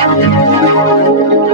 Música